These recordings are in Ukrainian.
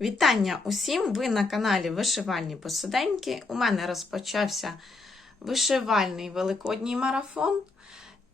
Вітання усім! Ви на каналі Вишивальні Посиденьки. У мене розпочався вишивальний великодній марафон,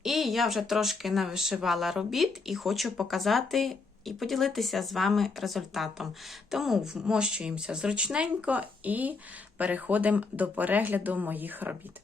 і я вже трошки навишивала робіт і хочу показати і поділитися з вами результатом. Тому вмощуємося зручненько і переходимо до перегляду моїх робіт.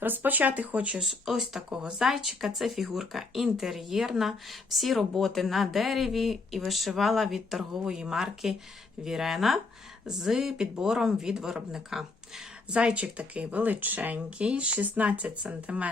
Розпочати хочу з ось такого зайчика. Це фігурка інтер'єрна. Всі роботи на дереві і вишивала від торгової марки Вірена з підбором від виробника. Зайчик такий величенький, 16 см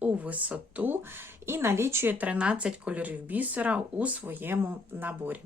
у висоту і налічує 13 кольорів бісера у своєму наборі.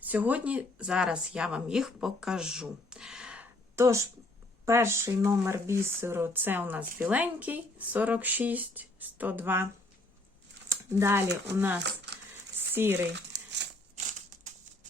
Сьогодні, зараз я вам їх покажу. Тож, перший номер бісеру це у нас біленький 46, 102. Далі у нас сірий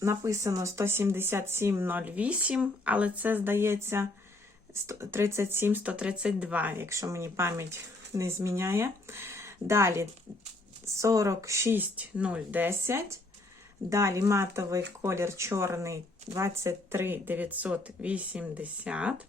написано 177,08, але це, здається, 37-132, якщо мені пам'ять не зміняє. Далі 46010. Далі матовий колір чорний 23980.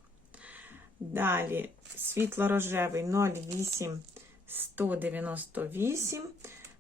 Далі світло-рожевий 08198.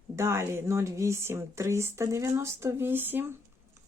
Далі 08398.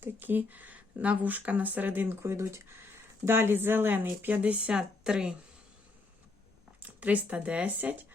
Такі на вушка на серединку йдуть. Далі зелений 53 310.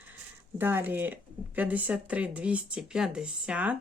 Далі 53 250.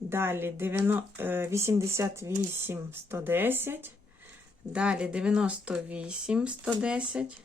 Далі 88 110. Далі 98 110.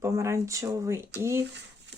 Помаранчевий. І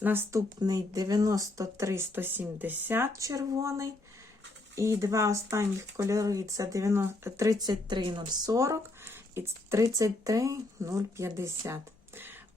наступний 93 170 червоний. І два останніх кольори це 33040 і 33050.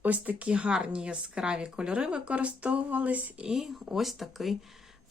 Ось такі гарні яскраві кольори використовувались, і ось такий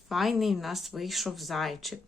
файний в нас вийшов зайчик,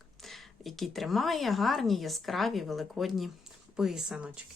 який тримає гарні яскраві великодні писаночки.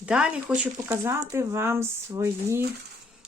Далі хочу показати вам свої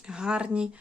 гарні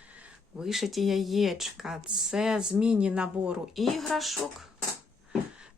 вишиті яєчка. Це з міні-набору іграшок.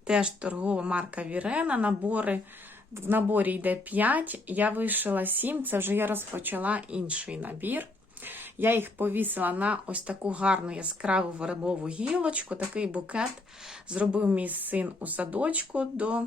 Теж торгова марка Вірена. Набори. В наборі йде 5, я вишила 7, це вже я розпочала інший набір. Я їх повісила на ось таку гарну яскраву вербову гілочку. Такий букет зробив мій син у садочку до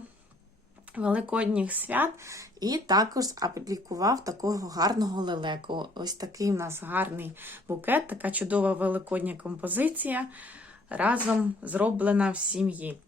Великодніх свят. І також аплікував такого гарного лелеку. Ось такий у нас гарний букет, така чудова великодня композиція, разом зроблена в сім'ї.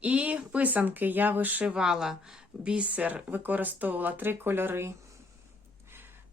І писанки я вишивала бісер, використовувала три кольори.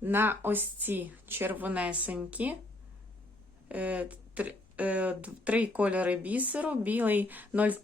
На ось ці червонесенькі, три кольори бісеру, білий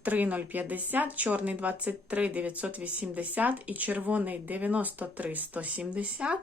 03050, чорний 23980 і червоний 93170.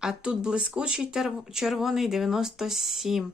А тут блискучий червоний 97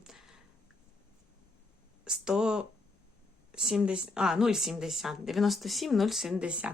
100 70, а, 0,70, 97, 0,70.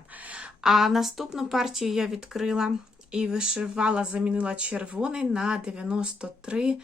А наступну партію я відкрила і вишивала, замінила червоний на 93,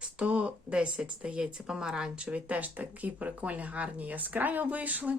110, здається, помаранчевий. Теж такі прикольні, гарні яскраві вийшли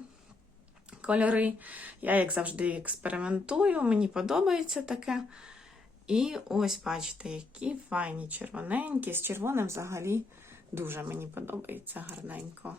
кольори. Я, як завжди, експериментую, мені подобається таке. І ось, бачите, які файні червоненькі. З червоним взагалі дуже мені подобається гарненько.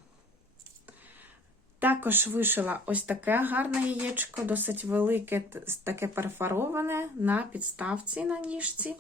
Також вишила ось таке гарне яєчко, досить велике, таке перфороване на підставці на ніжці.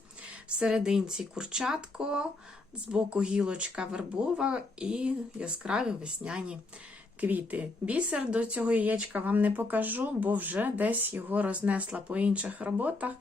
В серединці курчатко, збоку гілочка вербова і яскраві весняні квіти. Бісер до цього яєчка вам не покажу, бо вже десь його рознесла по інших роботах.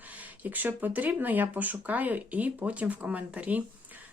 Якщо потрібно, я пошукаю і потім в коментарі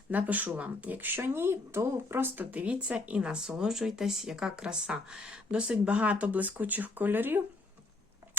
напишу вам. Якщо ні, то просто дивіться і насолоджуйтесь, яка краса. Досить багато блискучих кольорів,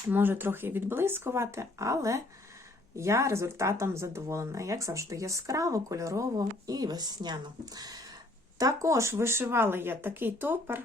може трохи відблискувати, але я результатом задоволена. Як завжди, яскраво, кольорово і весняно. Також вишивала я такий топер,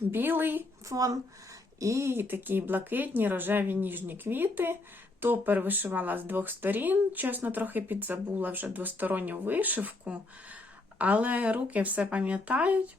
білий фон і такі блакитні рожеві ніжні квіти. Топер вишивала з двох сторін, чесно, трохи підзабула вже двосторонню вишивку, але руки все пам'ятають.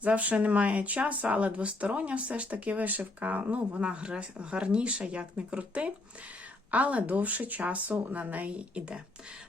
Завжди немає часу, але двостороння все ж таки вишивка, ну, вона гарніша, як не крути, але довше часу на неї йде.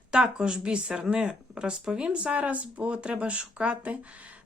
Також бісер не розповім зараз, бо треба шукати.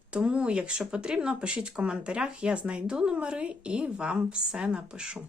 Тому, якщо потрібно, пишіть в коментарях, я знайду номери і вам все напишу.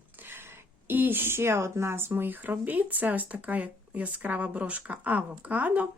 І ще одна з моїх робіт це ось така яскрава брошка авокадо.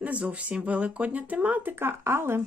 Не зовсім великодня тематика, але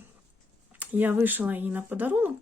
я вишила її на подарунок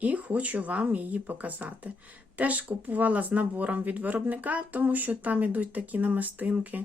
і хочу вам її показати. Теж купувала з набором від виробника, тому що там ідуть такі намистинки,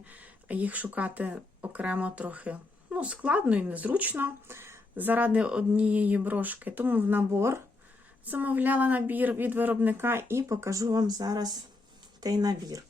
їх шукати окремо трохи ну, складно і незручно заради однієї брошки. Тому в набор замовляла набір від виробника і покажу вам зараз той набір.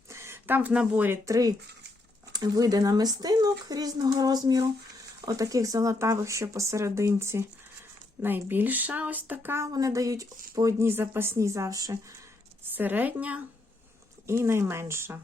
Там в наборі три види намистинок різного розміру, отаких золотавих, що посерединці. Найбільша ось така, вони дають по одній запасній завжди. Середня і найменша.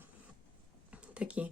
Такі.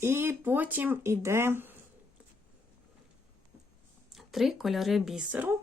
І потім іде три кольори бісеру.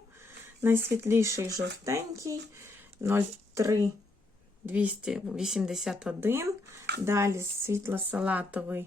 Найсвітліший жовтенький 03 281. Далі світло-салатовий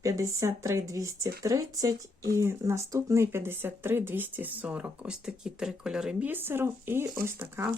53 230 і наступний 53 240. Ось такі три кольори бісеру, і ось така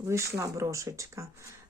вийшла брошечка.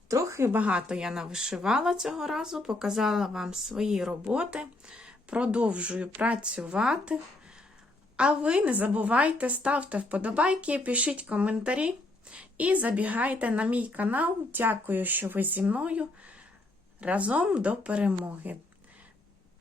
Трохи багато я навишивала цього разу, показала вам свої роботи. Продовжую працювати. А ви не забувайте, ставте вподобайки, пишіть коментарі і забігайте на мій канал. Дякую, що ви зі мною. Разом до перемоги.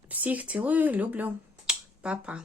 Всіх цілую, люблю, Па-па.